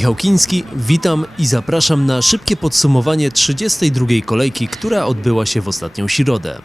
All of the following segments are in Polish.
Michał Kiński, witam i zapraszam na szybkie podsumowanie 32. kolejki, która odbyła się w ostatnią środę.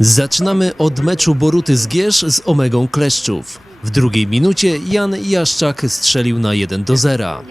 Zaczynamy od meczu Boruty Zgierz z Omegą Kleszczów. W drugiej minucie Jan Jaszczak strzelił na 1 do 0.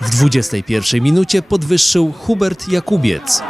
W 21 minucie podwyższył Hubert Jakubiec.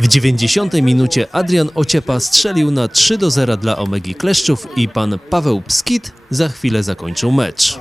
W 90 minucie Adrian Ociepa strzelił na 3 do 0 dla Omegi Kleszczów i pan Paweł Pskit za chwilę zakończył mecz.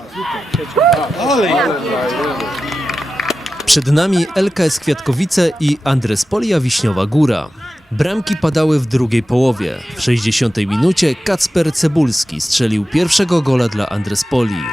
Przed nami LKS Kwiatkowice i Andrespolia Wiśniowa Góra. Bramki padały w drugiej połowie. W 60 minucie Kacper Cebulski strzelił pierwszego gola dla Andrespolii.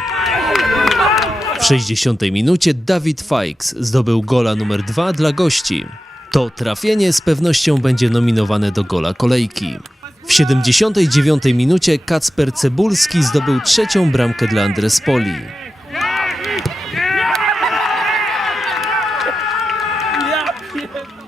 W 60 minucie Dawid Fajks zdobył gola numer 2 dla gości. To trafienie z pewnością będzie nominowane do gola kolejki. W 79 minucie Kacper Cebulski zdobył trzecią bramkę dla Andrespoli.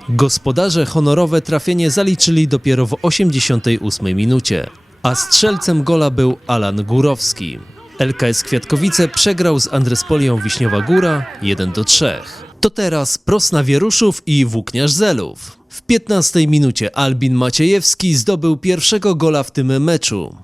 Gospodarze honorowe trafienie zaliczyli dopiero w 88 minucie, a strzelcem gola był Alan Górowski. LKS Kwiatkowice przegrał z Andrespolią Wiśniowa Góra 1 do 3. To teraz Prosna Wieruszów i Włókniarz Zelów. W 15 minucie Albin Maciejewski zdobył pierwszego gola w tym meczu.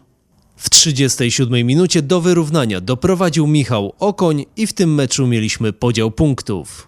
W 37 minucie do wyrównania doprowadził Michał Okoń i w tym meczu mieliśmy podział punktów.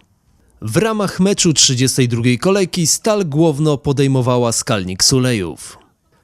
W ramach meczu 32 kolejki Stal Głowno podejmowała Skalnik Sulejów.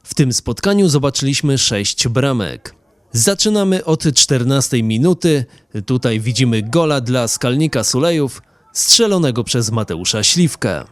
W tym spotkaniu zobaczyliśmy 6 bramek. Zaczynamy od 14 minuty. Tutaj widzimy gola dla Skalnika Sulejów, strzelonego przez Mateusza Śliwkę.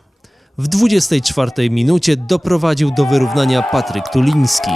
W 24 minucie doprowadził do wyrównania Patryk Tuliński.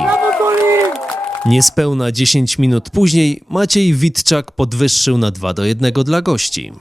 Niespełna 10 minut później Maciej Witczak podwyższył na 2 do 1 dla gości.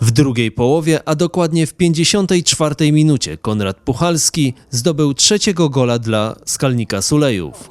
W drugiej połowie, a dokładnie w 54 minucie Konrad Puchalski zdobył trzeciego gola dla Skalnika Sulejów.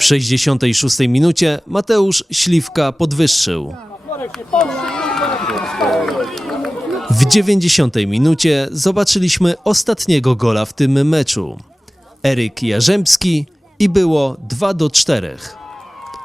W 66 minucie Mateusz Śliwka podwyższył. W 90 minucie zobaczyliśmy ostatniego gola w tym meczu. Eryk Jarzębski i było 2 do 4.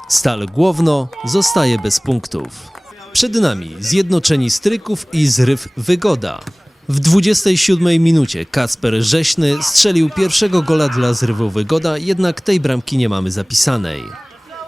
Stal Głowno zostaje bez punktów. Przed nami Zjednoczeni Stryków i Zryw Wygoda. W 27 minucie Kasper Rześny strzelił pierwszego gola dla Zrywu Wygoda, jednak tej bramki nie mamy zapisanej.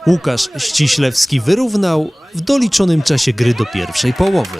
Łukasz Ściślewski wyrównał w doliczonym czasie gry do pierwszej połowy.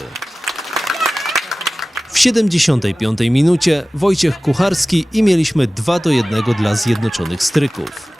W 75 minucie Wojciech Kucharski i mieliśmy 2 do 1 dla Zjednoczonych Stryków.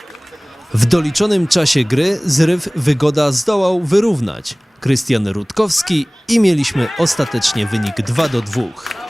W doliczonym czasie gry zryw Wygoda zdołał wyrównać. Krystian Rutkowski i mieliśmy ostatecznie wynik 2 do 2.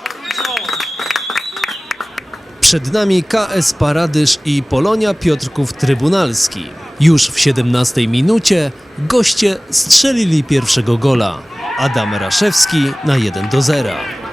Przed nami KS Paradyż i Polonia Piotrków Trybunalski. Już w 17 minucie goście strzelili pierwszego gola. Adam Raszewski na 1 do 0.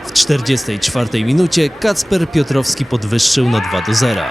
W 44 minucie Kacper Piotrowski podwyższył na 2 do 0.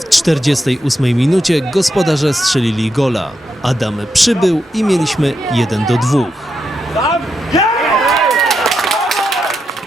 W 48 minucie gospodarze strzelili gola. Adam przybył i mieliśmy 1 do 2.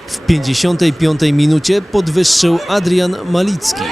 W 55 minucie podwyższył Adrian Malicki.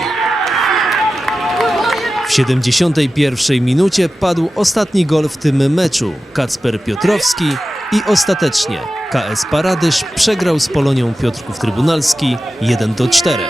W 71 minucie padł ostatni gol w tym meczu. Kacper Piotrowski i ostatecznie KS Paradyż przegrał z Polonią Piotrków Trybunalski 1 do 4.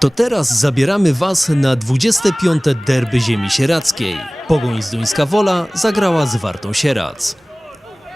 To teraz zabieramy Was na 25. derby ziemi sieradzkiej. Pogoń z Duńska Wola zagrała z Wartą Sierac.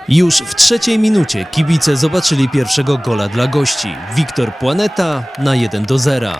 Już w trzeciej minucie kibice zobaczyli pierwszego gola dla gości. Wiktor Płaneta na 1 do 0.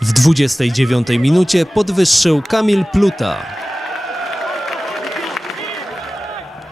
W 29 minucie podwyższył Kamil Pluta.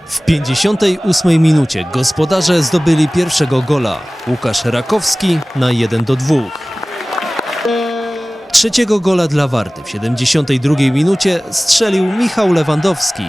W 58 minucie gospodarze zdobyli pierwszego gola. Łukasz Rakowski na 1 do 2. Trzeciego gola dla Warty w 72 minucie strzelił Michał Lewandowski.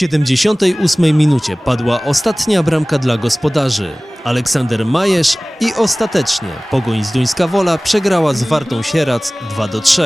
W 78 minucie padła ostatnia bramka dla gospodarzy. Aleksander Majesz i ostatecznie Pogoń z Duńska Wola przegrała z Wartą Sierac 2 do 3.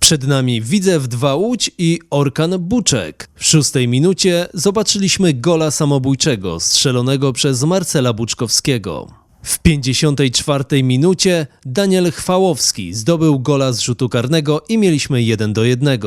Przed nami Widzew 2 Łódź i Orkan Buczek. W szóstej minucie zobaczyliśmy gola samobójczego strzelonego przez Marcela Buczkowskiego. W 54 minucie Daniel Chwałowski zdobył gola z rzutu karnego i mieliśmy 1 do 1.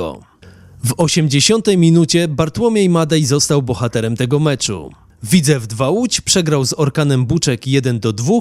W 80 minucie Bartłomiej Madej został bohaterem tego meczu. Widzew 2 Łódź przegrał z Orkanem Buczek 1 do 2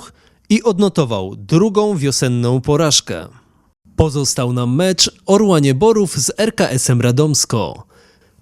i odnotował drugą wiosenną porażkę. Pozostał nam mecz Orłanie Borów z RKS-em Radomsko.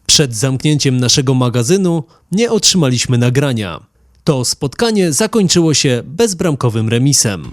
Przed zamknięciem naszego magazynu nie otrzymaliśmy nagrania. To spotkanie zakończyło się bezbramkowym remisem.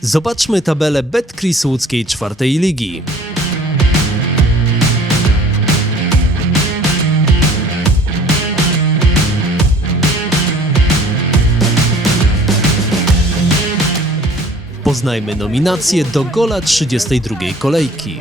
Zobaczmy tabelę Betcris łódzkiej czwartej ligi. Poznajmy nominacje do gola 32 kolejki.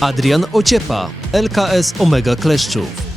Adrian Ociepa, LKS Omega Kleszczów.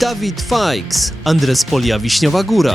Dawid Fajks, Andres Polia Wiśniowa Góra.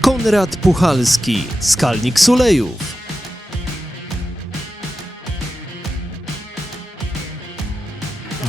Konrad Puchalski, Skalnik Sulejów.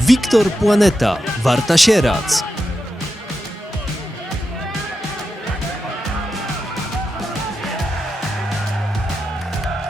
Wiktor Płaneta, Warta Sierac.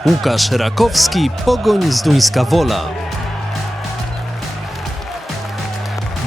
Łukasz Rakowski, Pogoń z Duńska Wola.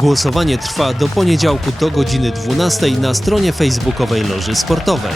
Głosowanie trwa do poniedziałku do godziny 12 na stronie facebookowej Loży Sportowej.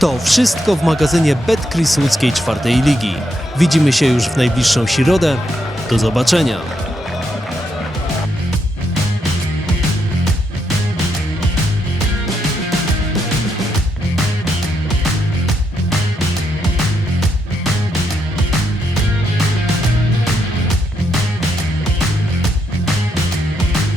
To wszystko w magazynie Betcris łódzkiej czwartej ligi. Widzimy się już w najbliższą środę. Do zobaczenia.